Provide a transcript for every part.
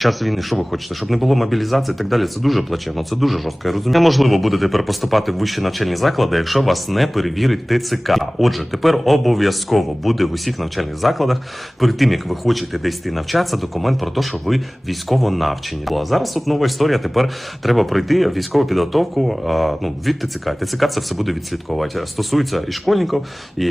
Час війни, що ви хочете, щоб не було мобілізації і так далі. Це дуже плачевно, це дуже жорстко. Я розумію. Неможливо буде тепер поступати в вищі навчальні заклади, якщо вас не перевірить ТЦК. Отже, тепер обов'язково буде в усіх навчальних закладах перед тим як ви хочете десь йти навчатися, документ про те, що ви військово навчені. А зараз тут нова історія. Тепер треба пройти військову підготовку ну, від ТЦК. ТЦК це все буде відслідковувати. Стосується і школьників, і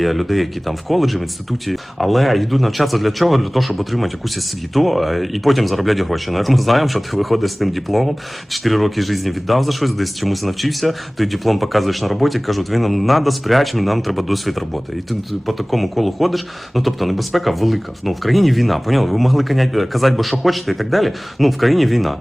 людей, які там в коледжі, в інституті, але йдуть навчатися для чого? Для того, щоб отримати якусь освіту е, і потім заробляти гроші. Ну, як ми знаємо, що ти виходиш з тим дипломом, 4 роки життя віддав за щось, десь чомусь навчився, той диплом показуєш на роботі, кажуть, він нам надо спрячемо, нам треба досвід роботи. І ти по такому колу ходиш. Ну тобто небезпека велика. Ну в країні війна, поняли? Ви могли казати, бо що хочете і так далі. Ну в країні війна.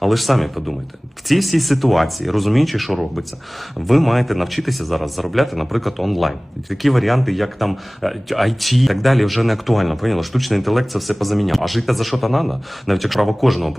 Але ж самі подумайте, в цій всій ситуації, розуміючи, що робиться, ви маєте навчитися зараз заробляти, наприклад, онлайн. Такі варіанти, як там е, IT і так далі, вже не актуально. Поняли? Штучний інтелект це все позаміняв. А жити за що то треба, навіть якщо право кожного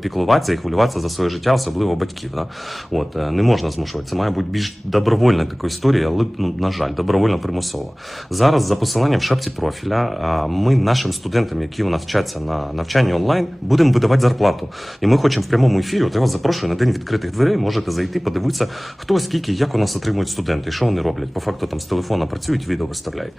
піклуватися і хвилюватися за своє життя, особливо батьків. Да? От е, не можна змушувати. Це має бути більш добровольна така історія, але ну, на жаль, добровольно примусово. Зараз за посиланням в шапці профіля ми нашим студентам, які у нас вчаться на навчанні онлайн, будемо видавати зарплату. І ми хочемо в прямому ефірі. От я вас запрошую на день відкритих дверей. Можете зайти, подивитися, хто скільки, як у нас отримують студенти, що вони роблять. По факту там з телефона працюють, відео виставляють.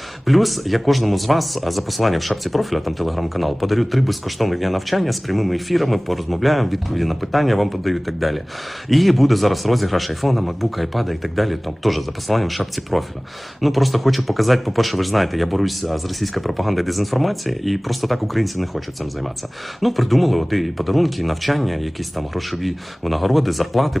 Плюс я кожному з вас за посиланням в шапці профіля, там телеграм-канал, подарю три безкоштовних дня навчання з прямими ефірами, порозмовляємо, відповіді на питання вам подаю і так далі. І буде зараз розіграш айфона, макбука, айпада і так далі. Там теж за посиланням в шапці профіля. Ну просто хочу показати, по-перше, ви ж знаєте, я борюсь з російською пропагандою і дезінформацією, і просто так українці не хочуть цим займатися. Ну придумали от і подарунки, і навчання, якісь там грошові винагороди, зарплати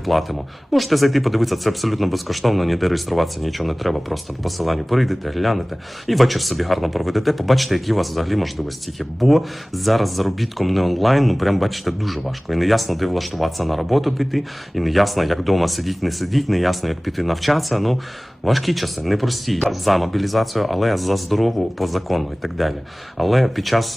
платимо. Можете зайти, подивитися, це абсолютно безкоштовно, ніде реєструватися нічого не треба. Просто по посиланню перейдете, глянете і вечір собі гарно проведете. Побачите, які у вас взагалі можливості є. Бо зараз заробітком не онлайн, ну прям бачите, дуже важко. І не ясно, де влаштуватися на роботу піти, і не ясно, як вдома сидіть, не сидіть, не ясно, як піти навчатися. Ну важкі часи, непрості за мобілізацію, але за здорову по закону і так далі. Але під час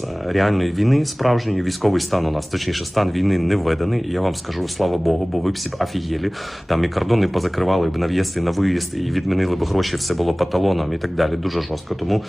е, реальної війни, справжньої військовий стан у нас, точніше, стан війни не введений. І я вам скажу, слава Богу, бо ви б всі б офігєлі. Там і кордони позакривали б на в'їзд і на виїзд, і відмінили б гроші, все було по талонам і так далі. Дуже жорстко. Тому.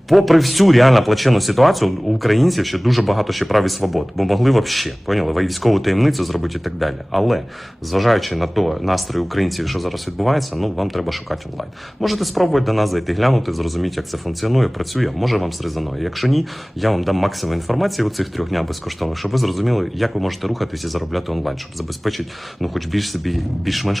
Попри всю реально плачевну ситуацію, у українців ще дуже багато ще прав і свобод, бо могли вообще, поняли, військову таємницю зробити і так далі. Але зважаючи на то настрої українців, що зараз відбувається, ну вам треба шукати онлайн. Можете спробувати до нас зайти, глянути, зрозуміти, як це функціонує, працює. Може вам зрезонує. Якщо ні, я вам дам максимум інформації у цих трьох днях безкоштовно, щоб ви зрозуміли, як ви можете рухатись і заробляти онлайн, щоб забезпечити ну, хоч більш собі більш-менш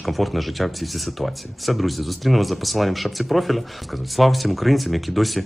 комфортне життя в цій цій ситуації. Все, друзі, зустрінемося за посиланням в шапці профіля. Сказати слава всім українцям, які досі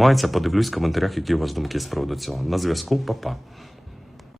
тримаються. Подивлюсь в коментарях, які у вас думки з приводу цього. На зв'язку, па-па.